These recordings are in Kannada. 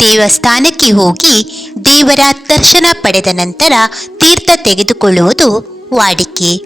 ದೇವಸ್ಥಾನಕ್ಕೆ ಹೋಗಿ ದೇವರ ದರ್ಶನ ಪಡೆದ ನಂತರ ತೀರ್ಥ ತೆಗೆದುಕೊಳ್ಳುವುದು ವಾಡಿಕೆ.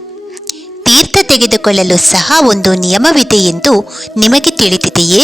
ತೀರ್ಥ ತೆಗೆದುಕೊಳ್ಳಲು ಸಹ ಒಂದು ನಿಯಮವಿದೆ ಎಂದು ನಿಮಗೆ ತಿಳಿದಿದೆಯೇ?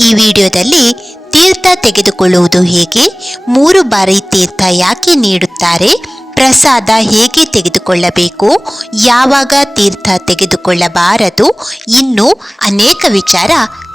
ಈ ವಿಡಿಯೋದಲ್ಲಿ ತೀರ್ಥ ತೆಗೆದುಕೊಳ್ಳುವುದು ಹೇಗೆ, ಮೂರು ಬಾರಿ ತೀರ್ಥ ಯಾಕೆ ನೀಡುತ್ತಾರೆ, ಪ್ರಸಾದ ಹೇಗೆ ತೆಗೆದುಕೊಳ್ಳಬೇಕು, ಯಾವಾಗ ತೀರ್ಥ ತೆಗೆದುಕೊಳ್ಳಬಾರದು, ಇನ್ನೂ ಅನೇಕ ವಿಚಾರ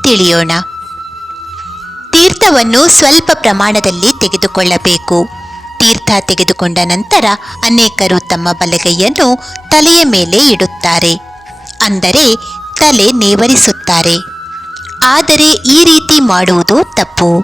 ತಿಳಿಯೋಣ. ತೀರ್ಥವನ್ನು ಸ್ವಲ್ಪ ಪ್ರಮಾಣದಲ್ಲಿ ತೆಗೆದುಕೊಳ್ಳಬೇಕು. ತೀರ್ಥ ತೆಗೆದುಕೊಂಡ ನಂತರ ಅನೇಕರು ತಮ್ಮ ಬಲಗೈಯನ್ನು ತಲೆಯ ಮೇಲೆ ಇಡುತ್ತಾರೆ. ಅಂದರೆ ತಲೆ ನೇವರಿಸುತ್ತಾರೆ. ಆದರೆ ಈ ರೀತಿ ಮಾಡುವುದು ತಪ್ಪು.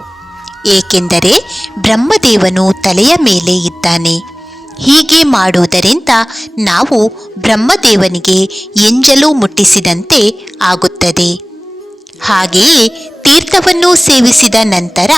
ಏಕೆಂದರೆ ಬ್ರಹ್ಮದೇವನು ತಲೆಯ ಮೇಲೆ ಇದ್ದಾನೆ. ಹೀಗೆ ಮಾಡುವುದರಿಂದ ನಾವು ಬ್ರಹ್ಮದೇವನಿಗೆ ಎಂಜಲು ಮುಟ್ಟಿಸಿದಂತೆ ಆಗುತ್ತದೆ. ಹಾಗೆಯೇ ತೀರ್ಥವನ್ನು ಸೇವಿಸಿದ ನಂತರ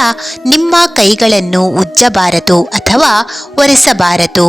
ನಿಮ್ಮ ಕೈಗಳನ್ನು ಉಜ್ಜಬಾರದು ಅಥವಾ ಒರೆಸಬಾರದು.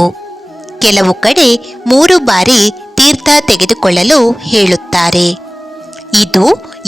ಕೆಲವು ಕಡೆ ಮೂರು ಬಾರಿ ತೀರ್ಥ ತೆಗೆದುಕೊಳ್ಳಲು ಹೇಳುತ್ತಾರೆ. ಇದು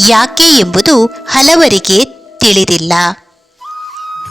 ಯಾಕೆ ಎಂಬುದು ಹಲವರಿಗೆ ತಿಳಿದಿಲ್ಲ.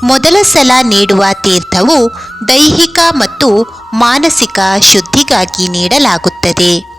ಮೊದಲ ಸಲ ನೀಡುವ ತೀರ್ಥವು ದೈಹಿಕ ಮತ್ತು ಮಾನಸಿಕ ಶುದ್ಧಿಗಾಗಿ ನೀಡಲಾಗುತ್ತದೆ.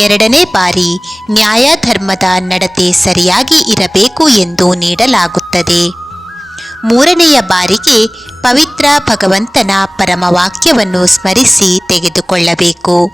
ಎರಡನೇ ಬಾರಿ ನ್ಯಾಯಧರ್ಮದ ನಡತೆ ಸರಿಯಾಗಿ ಇರಬೇಕು ಎಂದು ನೀಡಲಾಗುತ್ತದೆ. ಮೂರನೆಯ ಬಾರಿಗೆ ಪವಿತ್ರ ಭಗವಂತನ ಪರಮವಾಕ್ಯವನ್ನು ಸ್ಮರಿಸಿ ತೆಗೆದುಕೊಳ್ಳಬೇಕು.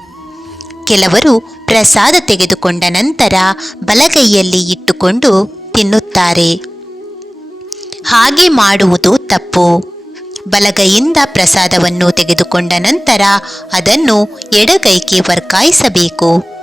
ಕೆಲವರು ಪ್ರಸಾದ ತೆಗೆದುಕೊಂಡ ನಂತರ ಬಲಗೈಯಲ್ಲಿ ಇಟ್ಟುಕೊಂಡು ತಿನ್ನುತ್ತಾರೆ. ಹಾಗೆ ಮಾಡುವುದು ತಪ್ಪು. ಬಲಗೈಯಿಂದ ಪ್ರಸಾದವನ್ನು ತೆಗೆದುಕೊಂಡ ನಂತರ ಅದನ್ನು ಎಡಗೈಗೆ ವರ್ಗಾಯಿಸಬೇಕು.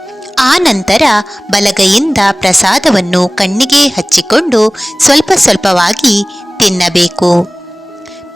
ಆ ನಂತರ ಬಲಗೈಯಿಂದ ಪ್ರಸಾದವನ್ನು ಕಣ್ಣಿಗೆ ಹಚ್ಚಿಕೊಂಡು ಸ್ವಲ್ಪ ಸ್ವಲ್ಪವಾಗಿ ತಿನ್ನಬೇಕು.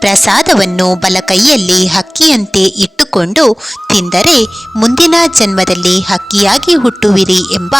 ಪ್ರಸಾದವನ್ನು ಬಲಕೈಯಲ್ಲಿ ಹಕ್ಕಿಯಂತೆ ಇಟ್ಟುಕೊಂಡು ತಿಂದರೆ ಮುಂದಿನ ಜನ್ಮದಲ್ಲಿ ಹಕ್ಕಿಯಾಗಿ ಹುಟ್ಟುವಿರಿ ಎಂಬ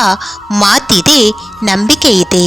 ಮಾತಿದೆ, ನಂಬಿಕೆಯಿದೆ.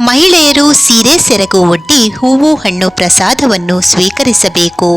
ಮಹಿಳೆಯರು ಸೀರೆ ಸೆರಗು ಒಡ್ಡಿ ಹೂವು ಹಣ್ಣು ಪ್ರಸಾದವನ್ನು ಸ್ವೀಕರಿಸಬೇಕು.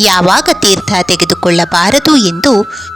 ಯಾವಾಗ ತೀರ್ಥ ತೆಗೆದುಕೊಳ್ಳಬಾರದು ಎಂದು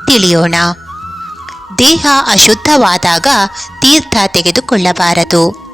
ತಿಳಿಯೋಣ. ದೇಹ ಅಶುದ್ಧವಾದಾಗ ತೀರ್ಥ ತೆಗೆದುಕೊಳ್ಳಬಾರದು.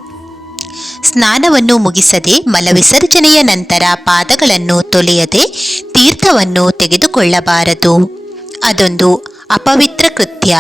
ಸ್ನಾನವನ್ನು ಮುಗಿಸದೆ ಮಲವಿಸರ್ಜನೆಯ ನಂತರ ಪಾದಗಳನ್ನು ತೊಳೆಯದೆ ತೀರ್ಥವನ್ನು ತೆಗೆದುಕೊಳ್ಳಬಾರದು. ಅದೊಂದು ಅಪವಿತ್ರ ಕೃತ್ಯ.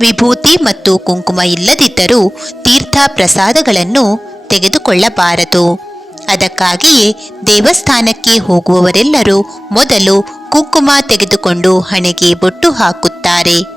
ವಿಭೂತಿ ಮತ್ತು ಕುಂಕುಮ ಇಲ್ಲದಿದ್ದರೂ ತೀರ್ಥ ಪ್ರಸಾದಗಳನ್ನು ತೆಗೆದುಕೊಳ್ಳಬಾರದು. ಅದಕ್ಕಾಗಿಯೇ ದೇವಸ್ಥಾನಕ್ಕೆ ಹೋಗುವವರೆಲ್ಲರೂ ಮೊದಲು ಕುಂಕುಮ ತೆಗೆದುಕೊಂಡು ಹಣೆಗೆ ಬೊಟ್ಟು ಹಾಕುತ್ತಾರೆ.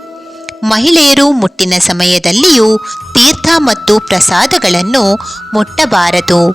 ಮಹಿಳೆಯರು ಮುಟ್ಟಿನ ಸಮಯದಲ್ಲಿಯೂ ತೀರ್ಥ ಮತ್ತು ಪ್ರಸಾದಗಳನ್ನು ಮುಟ್ಟಬಾರದು.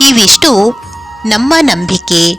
ಇವಿಷ್ಟು ನಮ್ಮ ನಂಬಿಕೆ.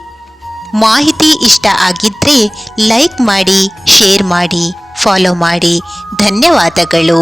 ಮಾಹಿತಿ ಇಷ್ಟ ಆಗಿದ್ದರೆ ಲೈಕ್ ಮಾಡಿ, ಶೇರ್ ಮಾಡಿ, ಫಾಲೋ ಮಾಡಿ. ಧನ್ಯವಾದಗಳು.